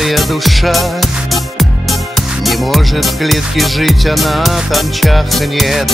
женская душа. Не может в клетке жить, она там чахнет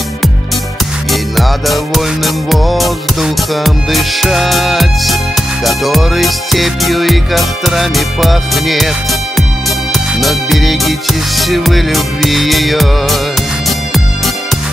Ей надо вольным воздухом дышать Который степью и кострами пахнет. Но берегитесь вы любви ее.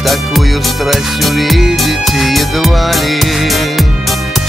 Такую страсть увидите едва ли.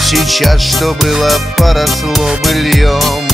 Сейчас, что было, поросло быльем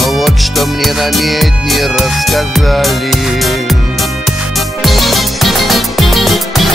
Но вот что мне на медне рассказали.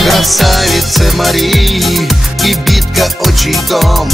Красавица Марии и битка очей дом.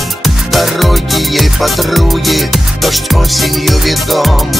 Дороги ей подруги, дождь осенью ведом.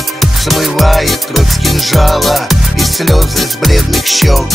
Смывает кровь с кинжала и слезы с бледных щек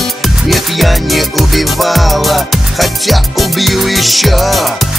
Нет, я не убивала, хотя убью еще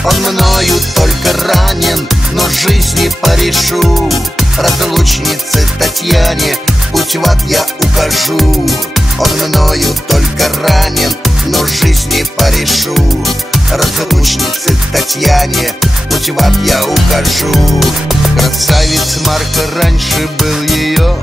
Он мною только ранен, но жизни порешу Разлучнице Татьяне путь в ад я укажу. Он мною только ранен, но жизни порешу. Разлучнице Татьяне путь в ад я укажу. Красавец Марка раньше был ее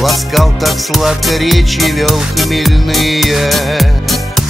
Ласкал так сладко речи вел хмельные.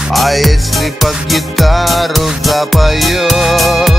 А если под гитару запоет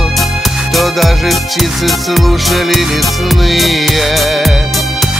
То даже птицы слушали лесные.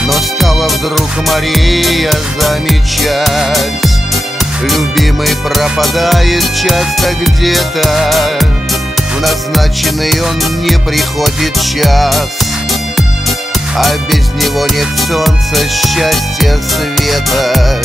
Но стала вдруг Мария замечать Любимый пропадает часто где-то. В назначенный он не приходит час а без него нет солнца, счастья, света.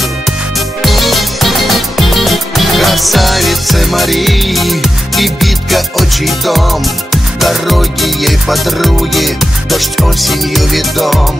Красавица Марии и битка очей дом Дороги ей подруги, дождь осенью ведом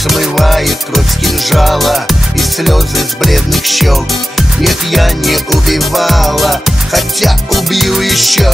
Смывает кровь с кинжала и слезы с бледных щек Нет, я не убивала, хотя убью еще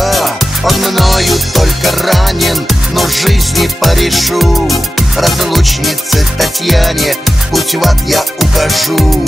Он мною только ранен, но жизни порешу. Разлучнице Татьяне Путь в ад я укажу.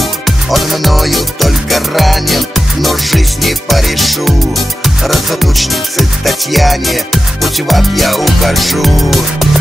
Он мною только ранен Но жизни порешу Разлучнице Татьяне Путь в ад я укажу.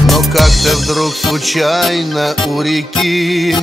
Но как-то вдруг случайно у реки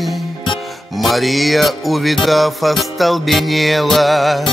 Мария, увидав, остолбенела.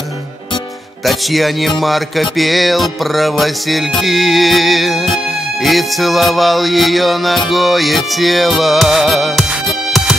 Татьяне Марка пел про васильки и целовал ее ногое тело.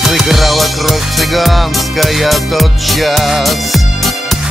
Заиграла кровь цыганская тот час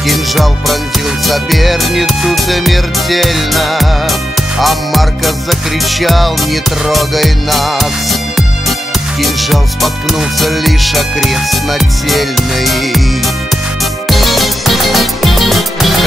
Кинжал пронзил соперницу смертельно А Марка закричал «Не трогай нас!» Кинжал споткнулся лишь о крест нательный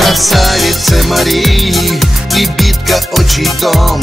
Красавица Марии и битка очей дом.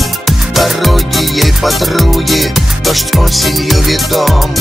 Дороги ей подруги, дождь осенью ведом.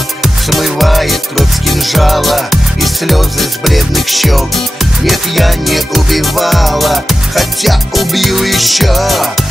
Смывает кровь с кинжала и слезы с бледных щек Нет, я не убивала, хотя убью еще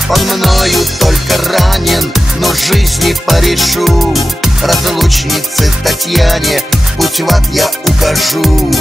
Он мною только ранен, но жизни порешу. Разлучнице Татьяне путь в ад я укажу.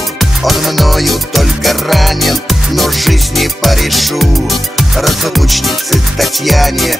Он мною только ранен, но жизни порешу. Разлучнице Татьяне.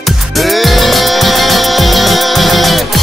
Красавицы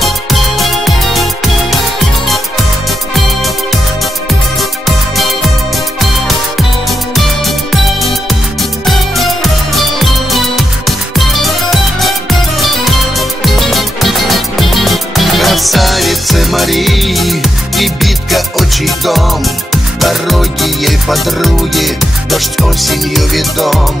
Дороги ей подруги, дождь осенью ведом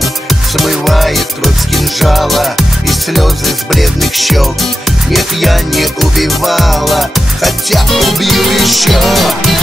Смывает кровь с кинжала и слезы с бледных щек. Нет, я не убивала, хотя убью еще.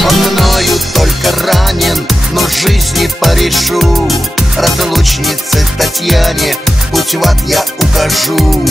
Он мною только ранен, но жизни порешу. Разлучнице Татьяне путь в ад я укажу.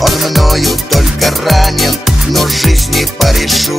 Он мною только ранен, но жизни порешу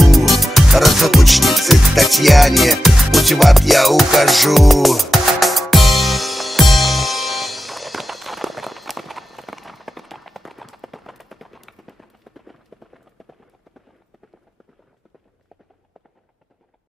Разлучнице Татьяне. Путь в ад я укажу